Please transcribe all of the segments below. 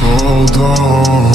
solidão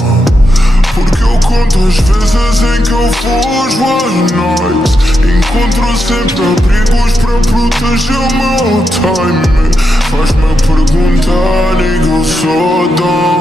Porque eu conto as vezes em que eu fujo às noites Encontro sempre abrigos para proteger o meu time. Faz-me perguntar, nigga, eu sou down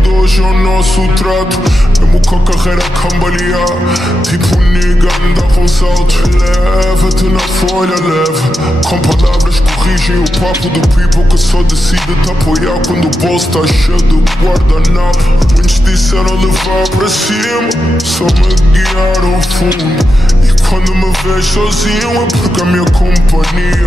de hoje é o nosso trato. Mesmo com a carreira cambalear. Tipo nigga anda com saltos Leva-te na folha, leva. Com palavras corrigem o papo do people Que só decide te apoiar quando o bolso tá cheio de guardanapo Muitos disseram levar para cima Só me guiaram fundo. E quando me vês sozinho é porque a minha companhia é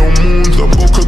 o mundo Da boca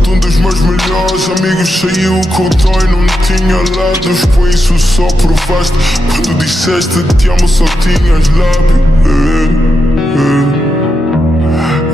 que o toy não tinha lados Por isso só provaste Quando disseste te amo só tinhas lábio é,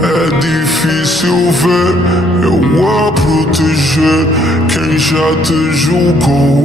é. é difícil ver eu a proteger quem já te julgou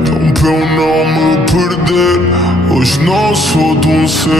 Então pra eu não me perder Hoje não sou de um ser,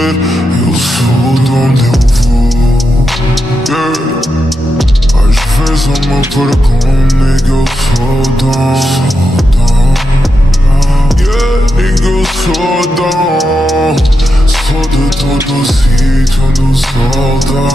eu sou de onde eu vou. Yeah. Às vezes eu me perco nigga, eu sou down. Yeah, nigga, sou down. Sou de todo sítio o sol dá.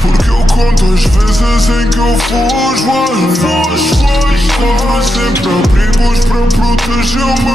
Porque eu conto as vezes em que eu fujo às vezes Encontro sempre abrigos para proteger o meu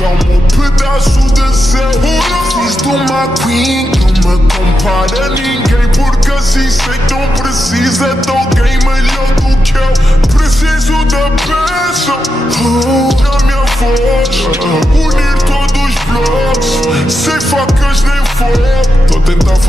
um pedaço de céu Preciso de uma queen que me compara a ninguém Porque assim sei não precisa de alguém melhor do que eu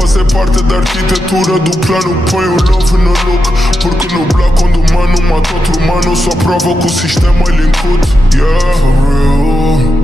fazer parte da arquitetura do plano. Põe o love no look Porque no bloco quando o mano mata outro mano. Só prova que o sistema ele incute Yeah, for real.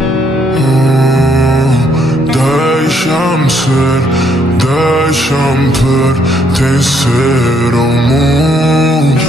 Deixa-me ser, deixa-me pertencer ao mundo.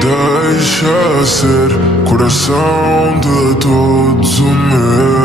Deixa ser coração de todos o meu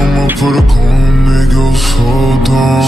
Me perco comigo, eu sou down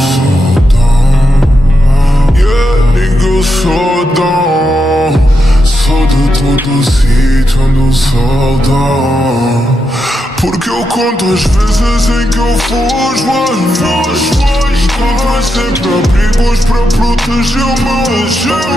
Yeah, nigga, eu sou down Sou de todo sítio onde o sol dá Porque eu conto as vezes em que eu fujo às vezes Encontro sempre abrigos para proteger o meu gênio